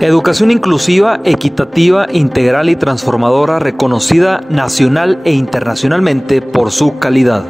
Educación inclusiva, equitativa, integral y transformadora reconocida nacional e internacionalmente por su calidad.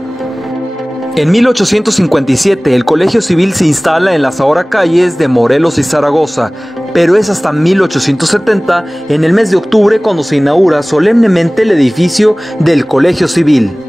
En 1857 el Colegio Civil se instala en las ahora calles de Morelos y Zaragoza, pero es hasta 1870, en el mes de octubre, cuando se inaugura solemnemente el edificio del Colegio Civil.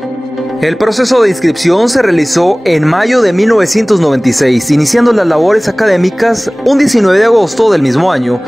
El proceso de inscripción se realizó en mayo de 1996, iniciando las labores académicas un 19 de agosto del mismo año,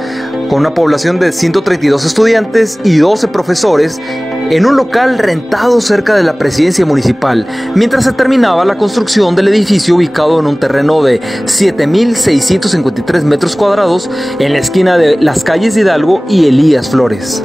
con una población de 132 estudiantes y 12 profesores en un local rentado cerca de la presidencia municipal, mientras se terminaba la construcción del edificio ubicado en un terreno de 7.653 metros cuadrados en la esquina de las calles Hidalgo y Elías Flores.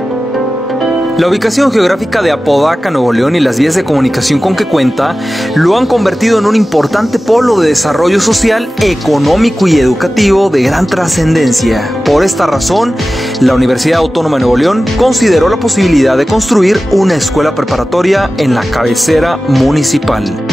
La ubicación geográfica de Apodaca, Nuevo León y las vías de comunicación con que cuenta lo han convertido en un importante polo de desarrollo social, económico y educativo de gran trascendencia. Por esta razón, la Universidad Autónoma de Nuevo León consideró la posibilidad de construir una escuela preparatoria en la cabecera municipal.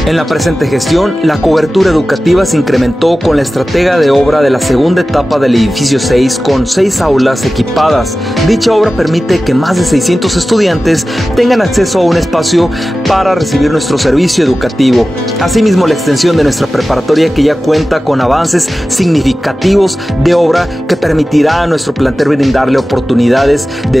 En la presente gestión, la cobertura educativa se incrementó con la estratega de obra de la segunda etapa del edificio 6 con seis aulas equipadas. Dicha obra permite que más de 600 estudiantes tengan acceso a un espacio para recibir nuestro servicio educativo. Asimismo, la extensión de nuestra preparatoria que ya cuenta con avances significativos de obra que permitirá a nuestro plantel brindarle oportunidades de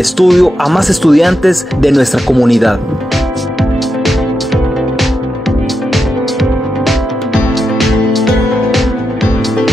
estudio a más estudiantes de nuestra comunidad.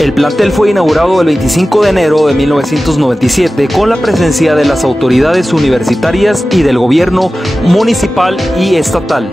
El plantel fue inaugurado el 25 de enero de 1997 con la presencia de las autoridades universitarias y del gobierno municipal y estatal.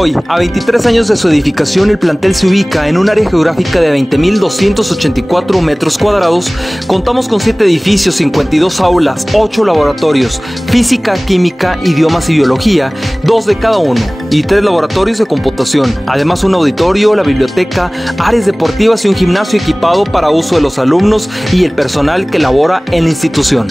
Hoy, a 23 años de su edificación, el plantel se ubica en un área geográfica de 20.284 metros cuadrados. Contamos con 7 edificios, 52 aulas, 8 laboratorios, física, química, idiomas y biología, 2 de cada uno, y 3 laboratorios de computación. Además, un auditorio, la biblioteca, áreas deportivas y un gimnasio equipado para uso de los alumnos y el personal que labora en la institución.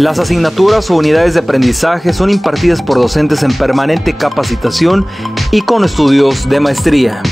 Las asignaturas o unidades de aprendizaje son impartidas por docentes en permanente capacitación y con estudios de maestría.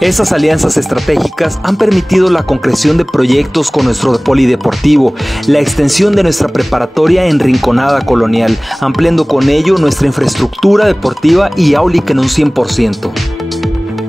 Esas alianzas estratégicas han permitido la concreción de proyectos con nuestro polideportivo, la extensión de nuestra preparatoria en Rinconada Colonial, ampliando con ello nuestra infraestructura deportiva y áulica en un 100%.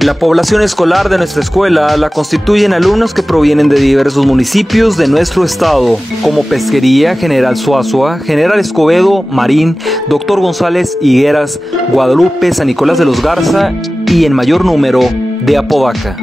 La población escolar de nuestra escuela la constituyen alumnos que provienen de diversos municipios de nuestro estado, como Pesquería, General Suazua, General Escobedo, Marín, Doctor González, Higueras, Guadalupe, San Nicolás de los Garza y en mayor número de Apodaca.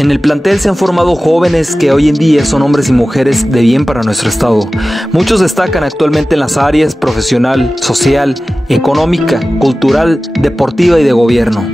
En el plantel se han formado jóvenes que hoy en día son hombres y mujeres de bien para nuestro estado. Muchos destacan actualmente en las áreas profesional, social, económica, cultural, deportiva y de gobierno.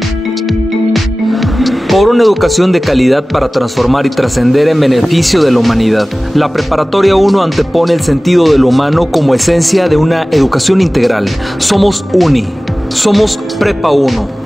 Por una educación de calidad para transformar y trascender en beneficio de la humanidad. La Preparatoria 1 antepone el sentido de lo humano como esencia de una educación integral. Somos UNI. Somos Prepa 1